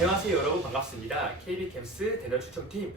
안녕하세요 여러분 반갑습니다. KB캠스 대전 추천팀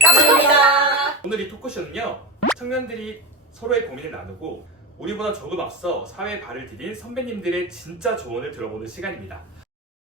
감사합니다. 오늘 이 토크쇼는요 청년들이 서로의 고민을 나누고 우리보다 조금 앞서 사회에 발을 디딘 선배님들의 진짜 조언을 들어보는 시간입니다.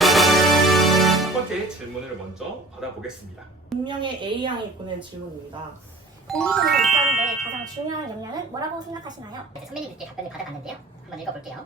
첫 번째 질문을 먼저 받아보겠습니다. 분명의 A양이 보낸 질문입니다. 국민들의 입장인데 가장 중요한 역량은 뭐라고 생각하시나요? 이제 선배님들께 답변을 받아봤는데요. 한번 읽어볼게요.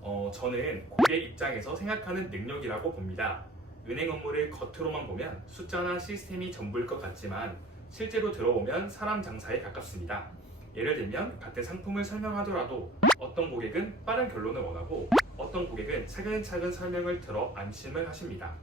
어, 저는 고객 입장에서 생각하는 능력이라고 봅니다. 은행 업무를 겉으로만 보면 숫자나 시스템이 전부일 것 같지만 실제로 들어보면 사람 장사에 가깝습니다. 예를 들면 같은 상품을 설명하더라도 어떤 고객은 빠른 결론을 원하고 어떤 고객은 차근차근 설명을 들어 안심을 하십니다.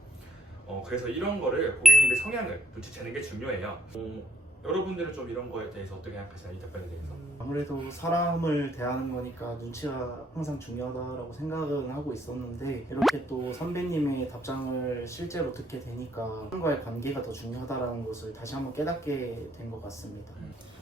어, 그래서 이런 거를 고객님의 성향을 눈치채는 게 중요해요. 어, 여러분들은 좀 이런 거에 대해서 어떻게 생각하시나요? 이 답변에 대해서? 아무래도 사람을 대하는 거니까 눈치가 항상 중요하다라고 생각은 하고 있었는데 이렇게 또 선배님의 답장을 실제로 듣게 되니까 사람과의 관계가 더 중요하다라는 것을 다시 한번 깨닫게 된 것 같습니다.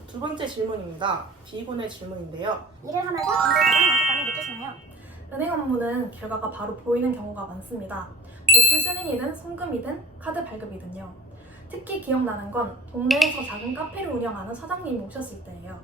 두 번째 질문입니다. B군의 질문인데요. 일을 하면서 언제 가장 만족감을 느끼시나요? 은행 업무는 결과가 바로 보이는 경우가 많습니다. 대출 승인이든 송금이든 카드 발급이든요. 특히 기억나는 건 동네에서 작은 카페를 운영하는 사장님이 오셨을 때예요.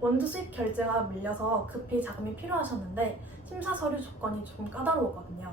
원두 수입 결제가 밀려서 급히 자금이 필요하셨는데 심사 서류 조건이 좀 까다로웠거든요.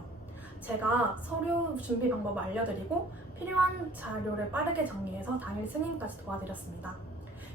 제가 서류 준비 방법을 알려드리고 필요한 자료를 빠르게 정리해서 당일 승인까지 도와드렸습니다.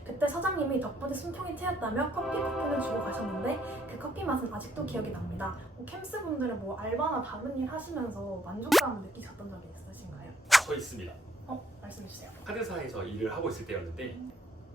그때 사장님이 덕분에 숨통이 트였다며 커피 쿠폰을 주고 가셨는데 그 커피 맛은 아직도 기억이 납니다. 뭐 캠스 분들은 뭐 알바나 다른 일 하시면서 만족감을 느끼셨던 적이 있으신가요? 저 있습니다. 어, 말씀해 주세요. 카드사에서 일을 하고 있을 때였는데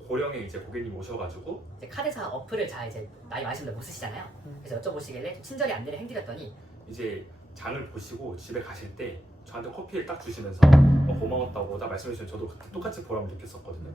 고령의 이제 고객님 오셔가지고 이제 카드사 어플을 잘 이제 나이 많으신 분들 못 쓰시잖아요. 그래서 여쭤보시길래 좀 친절히 안내를 해드렸더니 이제 장을 보시고 집에 가실 때 저한테 커피를 딱 주시면서 어, 고마웠다고 다 말씀해 주시면 저도 그때 똑같이 보람을 느꼈었거든요.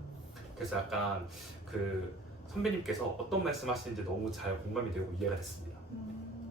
그래서 약간 그 선배님께서 어떤 말씀하시는지 너무 잘 공감이 되고 이해가 됐습니다.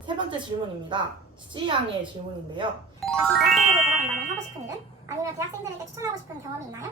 세 번째 질문입니다. C양의 질문인데요. 다시 대학생으로 돌아간다면 하고 싶은 일은? 아니면 대학생들에게 추천하고 싶은 경험이 있나요?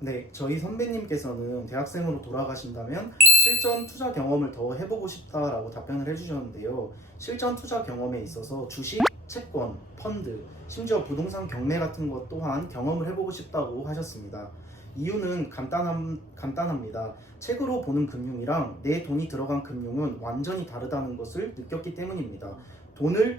네, 저희 선배님께서는 대학생으로 돌아가신다면 실전 투자 경험을 더 해보고 싶다라고 답변을 해주셨는데요. 실전 투자 경험에 있어서 주식, 채권, 펀드, 심지어 부동산 경매 같은 것 또한 경험을 해보고 싶다고 하셨습니다. 이유는 간단함, 간단합니다. 책으로 보는 금융이랑 내 돈이 들어간 금융은 완전히 다르다는 것을 느꼈기 때문입니다. 돈을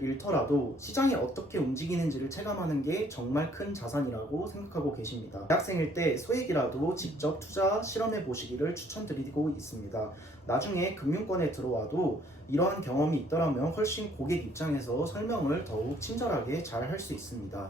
잃더라도 시장이 어떻게 움직이는지를 체감하는 게 정말 큰 자산이라고 생각하고 계십니다. 대학생일 때 소액이라도 직접 투자 실험해 보시기를 추천드리고 있습니다. 나중에 금융권에 들어와도 이러한 경험이 있더라면 훨씬 고객 입장에서 설명을 더욱 친절하게 잘 할 수 있습니다.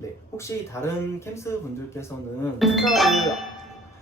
네, 혹시 다른 캠스 분들께서는 투자를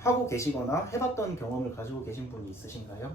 하고 계시거나 해봤던 경험을 가지고 계신 분이 있으신가요?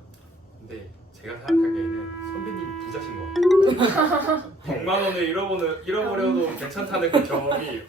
근데 제가 생각하기에는 선배님이 부자신 것 같아요. 100만 원을 잃어버는, 잃어버려도 괜찮다는 그 경험이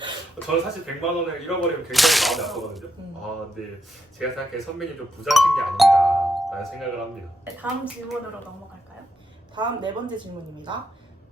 저는 사실 100만 원을 잃어버리면 굉장히 마음이 아프거든요. 음. 아, 근데 제가 생각해 선배님 좀 부자신 게 아닌가 라는 생각을 합니다. 네, 다음 질문으로 넘어갈까요? 다음 네 번째 질문입니다.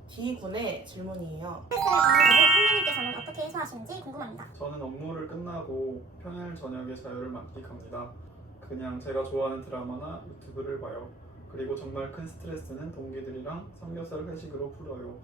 D군의 질문이에요. 스트레스를 받는 선생님께서는 어떻게 해소하시는지 궁금합니다. 저는 업무를 끝나고 평일 저녁에 자유를 만끽합니다. 그냥 제가 좋아하는 드라마나 유튜브를 봐요. 그리고 정말 큰 스트레스는 동기들이랑 삼겹살 회식으로 풀어요.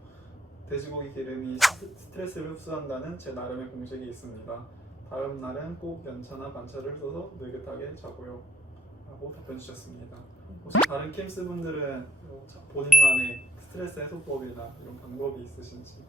돼지고기 기름이 스- 스트레스를 흡수한다는 제 나름의 공식이 있습니다. 다음 날은 꼭 연차나 반차를 써서 느긋하게 자고요. 라고 답변 주셨습니다. 혹시 다른 캠스 분들은 본인만의 스트레스 해소법이나 이런 방법이 있으신지?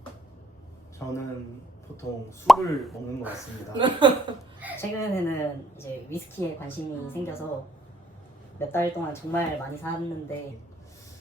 저는 보통 술을 먹는 것 같습니다. 최근에는 이제 위스키에 관심이 생겨서 몇 달 동안 정말 많이 샀는데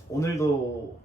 오늘도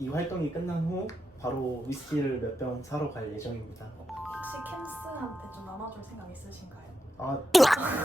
이 활동이 끝난 후 바로 위스키를 몇 병 사러 갈 예정입니다. 혹시 캠스한테 좀 나눠줄 생각 있으신가요? 아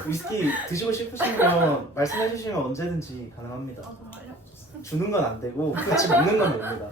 위스키 드시고 싶으시면 말씀해 주시면 언제든지 가능합니다. 아, 정말요? 주는 건 안 되고 같이 먹는 건 됩니다.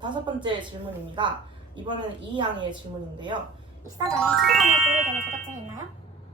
다섯 번째 질문입니다. 이번에는 E양의 질문인데요. 입사 전에 취직하면 도움이 되는 자격증이 있나요?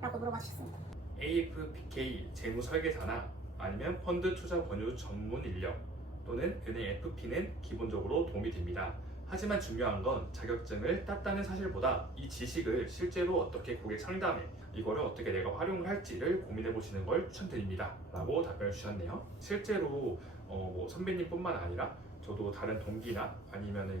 라고 물어봐 주셨습니다. AFPK 재무 설계사나 아니면 펀드 투자 권유 전문 인력 또는 은행 FP는 기본적으로 도움이 됩니다. 하지만 중요한 건 자격증을 땄다는 사실보다 이 지식을 실제로 어떻게 고객 상담에 이거를 어떻게 내가 활용을 할지를 고민해 보시는 걸 추천드립니다. 라고 답변을 주셨네요. 실제로 어, 뭐 선배님뿐만 아니라 저도 다른 동기나 아니면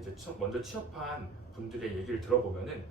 이제 먼저 취업한 분들의 얘기를 들어보면은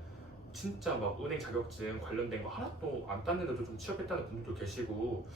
진짜 막 은행 자격증 관련된 거 하나도 안 땄는데도 좀 취업했다는 분들도 계시고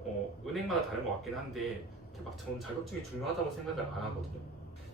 어, 은행마다 다른 것 같긴 한데 막 저는 자격증이 중요하다고 생각을 안 하거든요.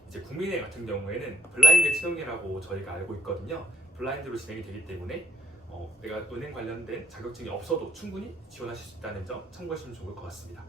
이제 국민의 같은 경우에는 블라인드 채용이라고 저희가 알고 있거든요. 블라인드로 진행이 되기 때문에 어, 내가 은행 관련된 자격증이 없어도 충분히 지원하실 수 있다는 점 참고하시면 좋을 것 같습니다.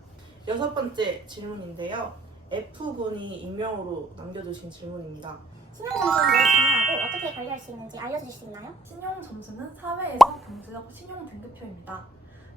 여섯 번째 질문인데요. F분이 익명으로 남겨주신 질문입니다. 신용 점수는 왜 중요하고 어떻게 관리할 수 있는지 알려주실 수 있나요? 신용 점수는 사회에서 경제적 신용 등급표입니다.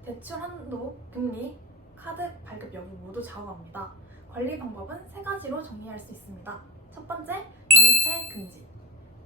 대출 한도, 금리, 카드 발급 여부 모두 좌우합니다. 관리 방법은 세 가지로 정리할 수 있습니다. 첫 번째, 연체 금지.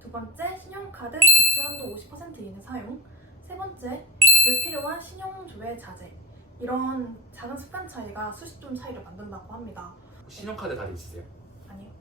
두 번째, 신용카드 대출 한도 50% 이내 사용. 세 번째, 불필요한 신용 조회 자제. 이런 작은 습관 차이가 수십 점 차이를 만든다고 합니다. 신용카드 다들 있으세요? 아니요,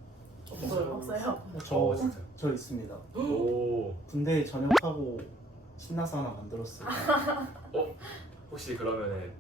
없어요. 없어요. 저, 어, 진짜. 저 있습니다. 오, 군대 전역하고 신나서 하나 만들었어요. 혹시 그러면은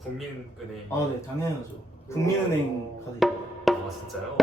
국민은행 아, 네, 당연하죠. 국민은행 카드 있고요. 아 진짜요?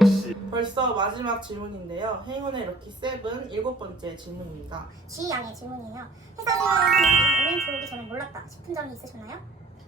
역시 벌써 마지막 질문인데요. 행운의 럭키 세븐 일곱 번째 질문입니다. G양의 질문이에요. 회사 생활을 하면서 은행 들어오기 전에 몰랐다 싶은 점이 있으셨나요?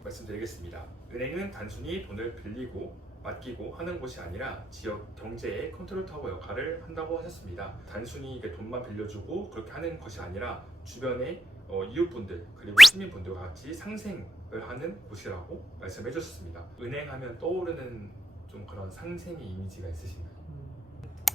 말씀드리겠습니다. 은행은 단순히 돈을 빌리고 맡기고 하는 곳이 아니라 지역 경제의 컨트롤 타워 역할을 한다고 하셨습니다. 단순히 돈만 빌려주고 그렇게 하는 것이 아니라 주변의 어, 이웃분들 그리고 시민분들과 같이 상생을 하는 곳이라고 말씀해 주셨습니다. 은행하면 떠오르는 좀 그런 상생의 이미지가 있으신가요?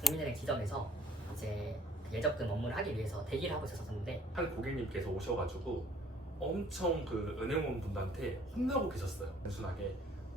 국민은행 지점에서 이제 그 예적금 업무를 하기 위해서 대기를 하고 있었었는데 한 고객님께서 오셔가지고 엄청 그 은행원 분들한테 혼나고 계셨어요. 단순하게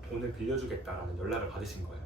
돈을 빌려주겠다라는 연락을 받으신 거예요.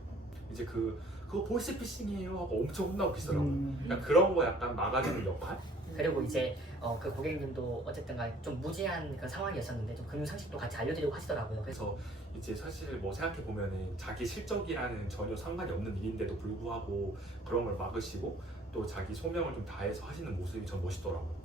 이제 그 그거 보이스피싱이에요 하고 엄청 혼나고 계시더라고요. 음, 그러니까 그런 거 약간 막아주는 역할? 그리고 이제 어, 그 고객님도 어쨌든 간에 좀 무지한 그런 상황이었었는데 좀 금융 상식도 같이 알려드리고 하시더라고요. 그래서 그래서 이제 사실 뭐 생각해 보면은 자기 실적이라는 전혀 상관이 없는 일인데도 불구하고 그런 걸 막으시고 또 자기 소명을 좀 다해서 하시는 모습이 전 멋있더라고요.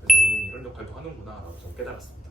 그래서 은행이 이런 역할도 하는구나라고 좀 깨달았습니다.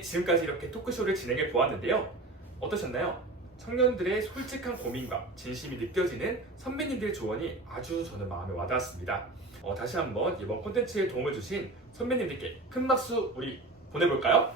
지금까지 이렇게 토크쇼를 진행해 보았는데요. 어떠셨나요? 청년들의 솔직한 고민과 진심이 느껴지는 선배님들의 조언이 아주 저는 마음에 와닿았습니다. 어, 다시 한번 이번 콘텐츠에 도움을 주신 선배님들께 큰 박수 우리 보내볼까요?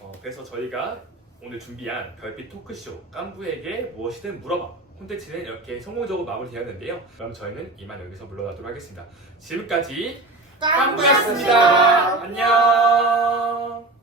어, 그래서 저희가 오늘 준비한 별빛 토크쇼 깐부에게 무엇이든 물어봐 콘텐츠는 이렇게 성공적으로 마무리되었는데요. 그럼 저희는 이만 여기서 물러나도록 하겠습니다. 지금까지 깐부였습니다. 안녕.